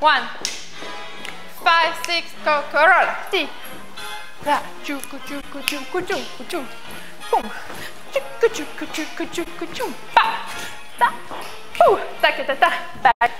One, five, six, go, corolla. T. Da, chuku, chuku, chuku, chuku, chuku. Boom. Chuku, chuku, chuku, chuku, chuku. Pa. Ta. Poo. Ta, ta, ta, ta. Back.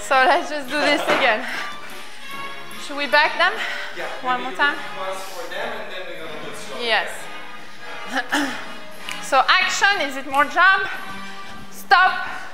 So let's just do this again. Should we back them? Yeah. One more time. Them and then we're gonna do it slow. Yes. so action, is it more jump? Stop.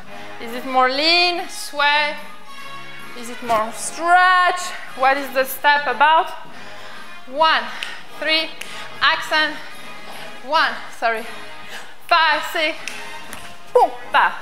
Is it more lean, sway? Is it more stretch? What is the step about? One, three, action. One, sorry. Five, six, boom, ba.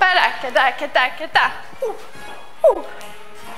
Ba-da-ka-da-ka-da-ka-da. Ooh, ooh.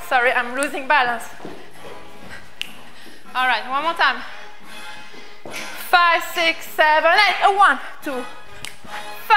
Sorry, I'm losing balance. All right, one more time. Six, seven, eight. One, two,